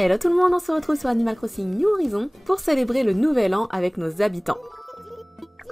Hello tout le monde, on se retrouve sur Animal Crossing New Horizon pour célébrer le nouvel an avec nos habitants.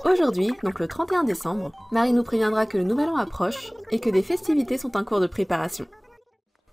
Aujourd'hui, donc le 31 décembre, Marie nous préviendra que le nouvel an approche et que des festivités sont en cours de préparation.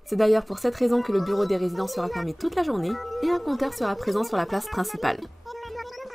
C'est d'ailleurs pour cette raison que le bureau des résidents sera fermé toute la journée et un compteur sera présent sur la place principale.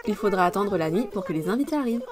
Il faudra attendre la nuit pour que les invités arrivent.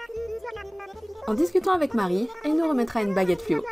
En discutant avec Marie, elle nous remettra une baguette fluo.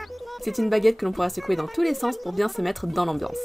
C'est une baguette que l'on pourra secouer dans tous les sens pour bien se mettre dans l'ambiance.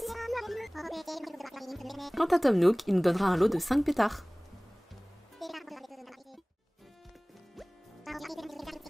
Quant à Tom Nook, il nous donnera un lot de 5 pétards.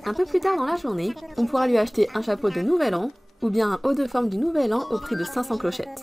Un peu plus tard dans la journée, on pourra lui acheter un chapeau de nouvel an ou bien un haut de forme du nouvel an au prix de 500 clochettes.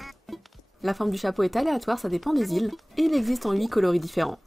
La forme du chapeau est aléatoire, ça dépend des îles, et il existe en 8 coloris différents.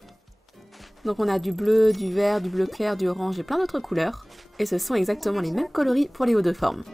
Donc on a du bleu, du vert, du bleu clair, du orange et plein d'autres couleurs, et ce sont exactement les mêmes coloris pour les hauts de forme.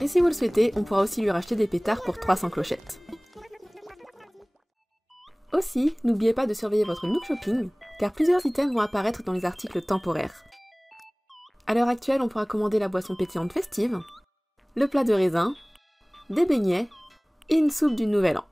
Et si vous le souhaitez, on pourra aussi lui racheter des pétards pour 300 clochettes. Aussi, n'oubliez pas de surveiller votre Nook Shopping, car plusieurs items vont apparaître dans les articles temporaires. À l'heure actuelle, on pourra commander la boisson pétillante festive, le plat de raisin, des beignets et une soupe du nouvel an.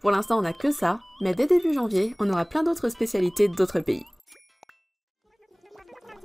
Pour l'instant, on n'a que ça, mais dès début janvier, on aura plein d'autres spécialités d'autres pays.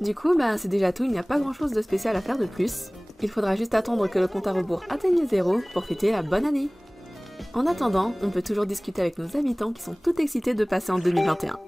Du coup, bah, c'est déjà tout, il n'y a pas grand chose de spécial à faire de plus. Il faudra juste attendre que le compte à rebours atteigne zéro pour fêter la bonne année. En attendant, on peut toujours discuter avec nos habitants qui sont tout excités de passer en 2021.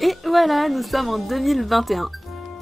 Et voilà, nous sommes en 2021.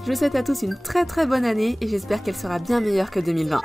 Je vous souhaite à tous une très très bonne année et j'espère qu'elle sera bien meilleure que 2020.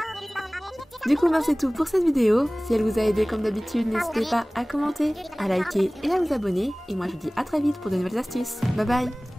Du coup, ben c'est tout pour cette vidéo. Si elle vous a aidé comme d'habitude, n'hésitez pas à commenter, à liker et à vous abonner. Et moi je vous dis à très vite pour de nouvelles astuces. Bye bye